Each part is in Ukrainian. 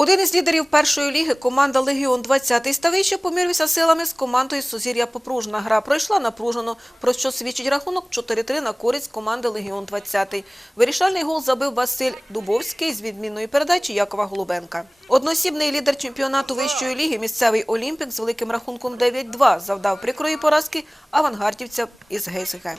Один із лідерів першої ліги, команда Легіон 20 Ставище, помірився силами з командою Сузір'я Попружна. Гра пройшла напружено, про що свідчить рахунок 4-3 на користь команди Легіон 20 Вирішальний гол забив Василь Дубовський з відмінної передачі Якова Голубенка. Одноосібний лідер чемпіонату вищої ліги, місцевий Олімпік з великим рахунком 9-2 завдав прикрої поразки авангардівця із Гейсиха.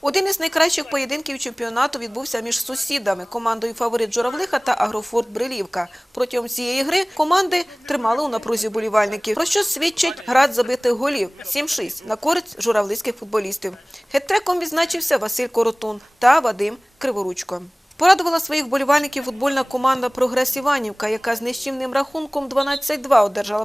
Один із найкращих поєдинків чемпіонату відбувся між сусідами командою фаворит Журавлиха та Агрофорт Брилівка. Протягом цієї гри команди тримали у напрузі болівальників, про що свідчить град забитих голів 7-6 на користь журавлицьких футболістів. Хет-треком відзначився Василь Коротун та Вадим Криворучко. Порадувала своїх болівальників футбольна команда «Прогрес Іванівка», яка з нищівним рахунком 12-2 одержала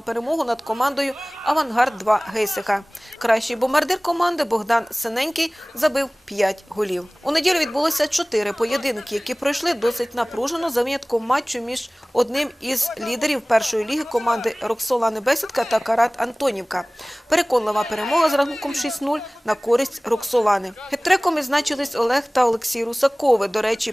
перемогу над командою «Авангард-2» Гейсиха. Кращий бомбардир команди Богдан Синенький забив 5 голів. У неділю відбулося 4 поєдинки, які пройшли досить напружено за винятком матчу між одним із лідерів першої ліги команди Роксолани Бесідка та Карат Антонівка. Переконлива перемога з рахунком 6-0 на користь Роксолани. Хет-треком відзначились Олег та Олексій Русакови. До речі,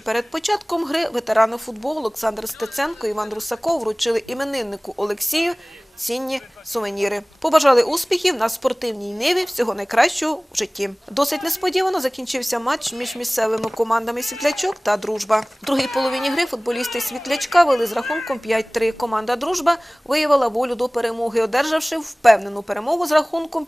перед початком гри ветерани футболу Олександр Стеценко і Іван Русаков вручили імениннику Олексію цінні сувеніри. Побажали успіхів на спортивній ниві всього найкращого в житті. Досить несподівано закінчився матч між місцевими командами Світлячок та Дружба. В другій половині гри футболісти Світлячка вели з рахунком 5-3. Команда Дружба виявила волю до перемоги, одержавши впевнену перемогу з рахунком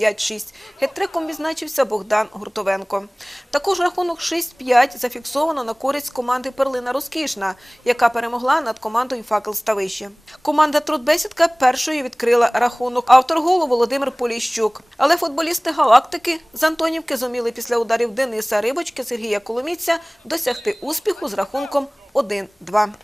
5-6. Хет-триком відзначився Богдан Гуртовенко. Також рахунок 6-5 зафіксовано на користь команди Перлина Розкішна, яка перемогла над командою Факел Ставище. Команда Трудбесідка першою відкрила рахунок. Автор голу Володимир Поліщук. Але футболісти Галактики з Антонівки зуміли після ударів Дениса Рибочки, Сергія Коломіця досягти успіху з рахунком 1-2.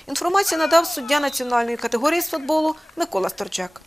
Інформацію надав суддя національної категорії з футболу Микола Сторчак.